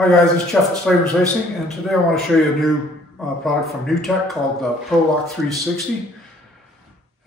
Hi guys, it's Jeff at Slavens Racing and today I want to show you a new uh, product from Nuetech called the ProLock 360.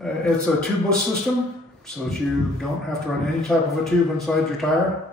Uh, it's a tubeless system so that you don't have to run any type of a tube inside your tire.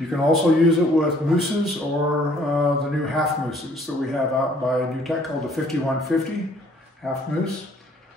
You can also use it with mousses or uh, the new half mousses that we have out by Nuetech called the 5150 half mousse.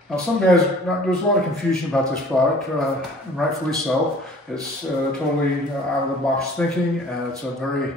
Now some guys, there's a lot of confusion about this product, uh, and rightfully so. It's uh, totally out of the box thinking and it's a very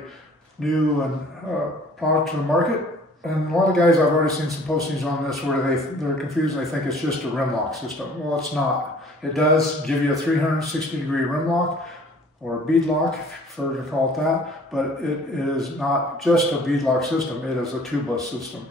new and uh, product to the market. And a lot of guys I've already seen some postings on this where they they're confused. They think it's just a rim lock system. Well, it's not. It does give you a 360 degree rim lock or bead lock, if you prefer to call it that. But it is not just a bead lock system. It is a tubeless system.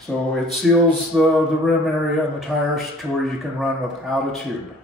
So it seals the, the rim area and the tires to where you can run without a tube.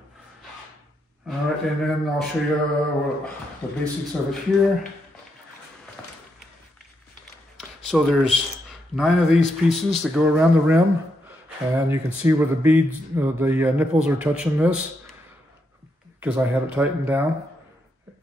All right, and then I'll show you the basics of it here. So there's nine of these pieces that go around the rim and you can see where the beads, uh, the uh, nipples are touching this because I had it tightened down.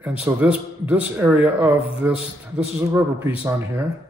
And so this, this area of this, this is a rubber piece on here.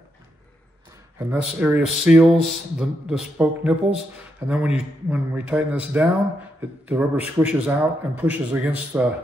And this area seals the, the spoke nipples. And then when you when we tighten this down, it, the rubber squishes out and pushes against the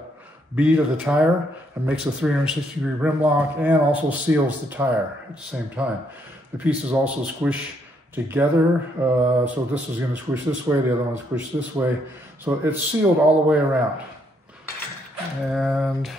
bead of the tire and makes a 360 degree rim lock and also seals the tire at the same time. The pieces also squish together. Uh, so this is gonna squish this way, the other one squish this way. So it's sealed all the way around. And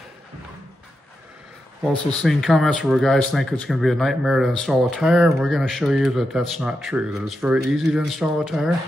also seen comments where guys think it's gonna be a nightmare to install a tire. We're gonna show you that that's not true, that it's very easy to install a tire.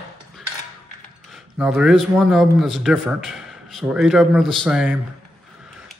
Now there is one of them that's different. So eight of them are the same.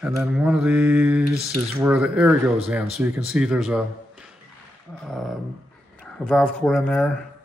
And then one of these is where the air goes in. So you can see there's a, um, a valve core in there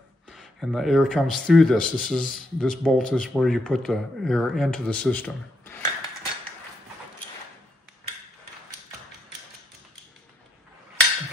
and the air comes through this. This is this bolt is where you put the air into the system.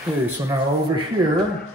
Okay, so now over here,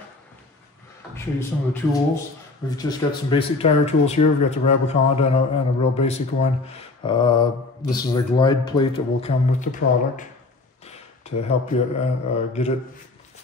I'll show you some of the tools. We've just got some basic tire tools here. We've got the Rabaconda and a, and a real basic one. Uh, this is a glide plate that will come with the product to help you uh, uh, get it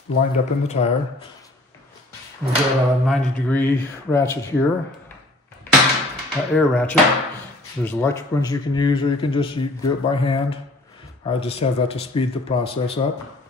lined up in the tire. We've got a 90 degree ratchet here, an air ratchet. There's electric ones you can use or you can just do it by hand. I just have that to speed the process up.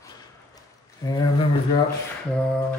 And then we've got uh,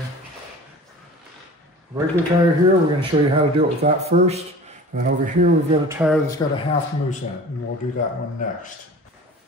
regular tire here. We're going to show you how to do it with that first. And then over here, we've got a tire that's got a half mousse in it, and we'll do that one next.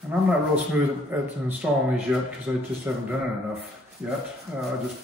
And I'm not real smooth at, at installing these yet because I just haven't done it enough yet, uh, just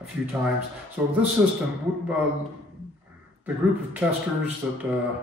a few times. So this system, uh, the group of testers that uh,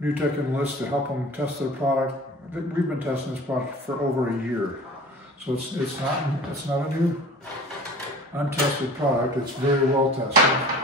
Nuetech enlists to help them test their product, we've been testing this product for over a year. So it's, it's, not, it's not a new untested product, it's very well tested.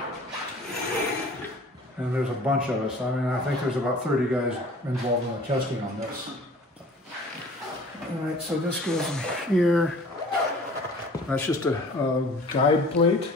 And there's a bunch of us. I mean, I think there's about 30 guys involved in the testing on this. All right, so this goes in here. That's just a, a guide plate.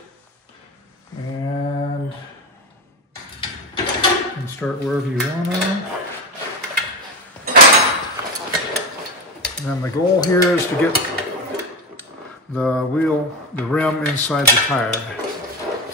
And you can start wherever you want on. And then the goal here is to get the wheel, the rim inside the tire.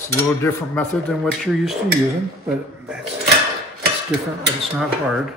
It's a little different method than what you're used to using, but it's, it's different, but it's not hard.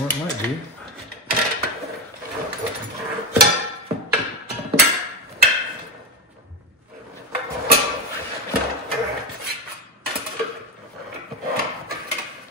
Or it might be.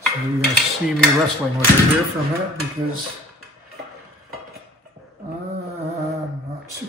So you're going to see me wrestling with it here for a minute because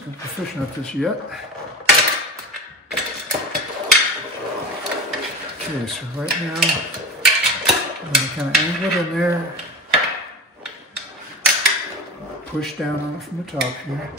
super proficient at this yet. Okay, so right now, I'm to kind of angle it in there, push down on it from the top here.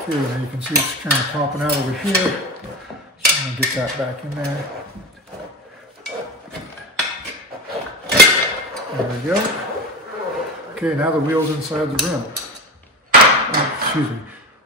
Okay, now you can see it's kind of popping out over here get that back in there. There we go. Okay, now the wheel's inside the rim. Oh, excuse me,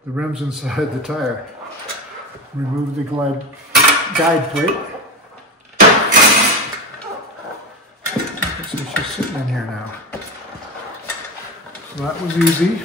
the rim's inside the tire. remove the glide, guide plate. So it's just sitting in here now. So that was easy.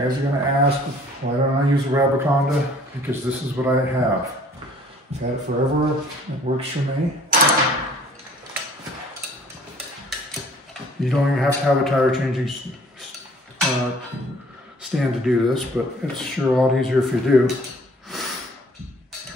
Guys are gonna ask, why don't I use a Rabaconda? Because this is what I have. I've had it forever, it works for me. You don't even have to have a tire changing uh, stand to do this, but it's sure a lot easier if you do.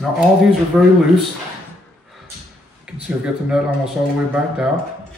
Now all these are very loose. You can see I've got the nut almost all the way backed out.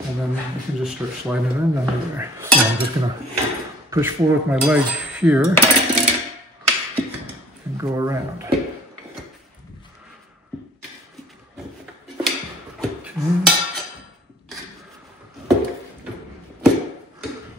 And then you can just start sliding it in under there. So I'm just gonna push forward with my leg here and go around.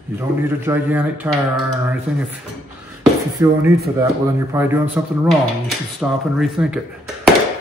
You don't need a gigantic tire iron or anything. If, if you feel a need for that, well then you're probably doing something wrong. You should stop and rethink it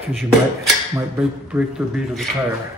because you might, might break, break the bead of the tire.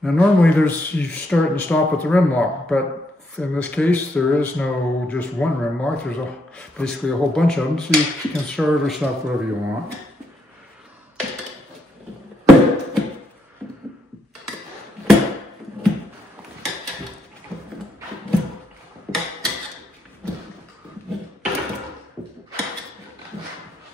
Now normally there's, you start and stop with the rim lock, but in this case there is no just one rim lock, there's a, basically a whole bunch of them, so you can start or stop whatever you want.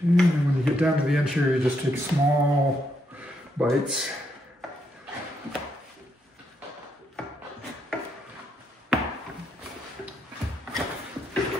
And when you down to the interior, you just take small bites.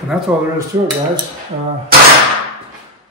And that's all there is to it, guys. Uh,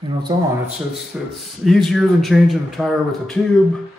you know, it's on. It's, it's, it's easier than changing a tire with a tube.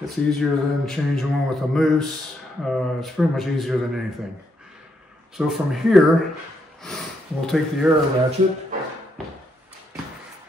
It's easier than changing one with a mousse. Uh, it's pretty much easier than anything. So from here, we'll take the arrow ratchet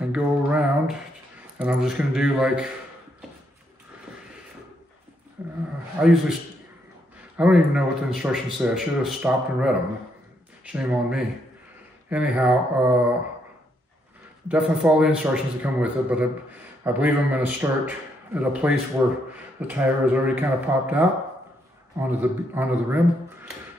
and go around and I'm just going to do like uh, I usually I don't even know what the instructions say I should have stopped and read them shame on me. Anyhow uh, definitely follow the instructions that come with it but it, I believe I'm going to start at a place where the tire has already kind of popped out onto the onto the rim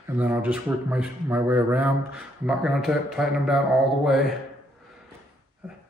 and then I'll just work my, my way around. I'm not going to tighten them down all the way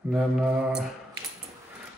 and then uh,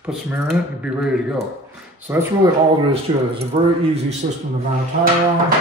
put some air in it and be ready to go. So that's really all there is to it. It's a very easy system to mount a tire on.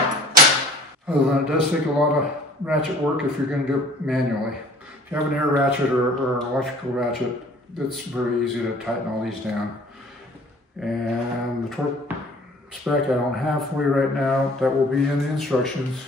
Other than it does take a lot of ratchet work if you're going to do it manually. If you have an air ratchet or, or an electrical ratchet, it's very easy to tighten all these down. And the torque spec I don't have for you right now. That will be in the instructions.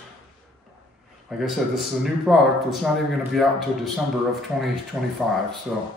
Like I said, this is a new product. It's not even going to be out until December of 2025. So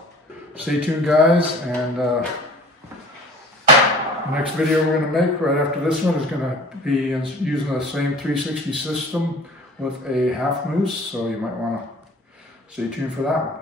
stay tuned guys and uh, the next video we're going to make right after this one is going to be using the same 360 system with a half mousse so you might want to stay tuned for that one.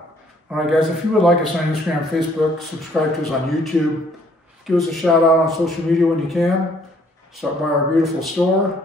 Alright guys, if you would like us on Instagram, Facebook, subscribe to us on YouTube, give us a shout out on social media when you can, stop by our beautiful store,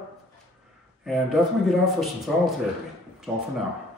and definitely get out for some therapy. That's all for now.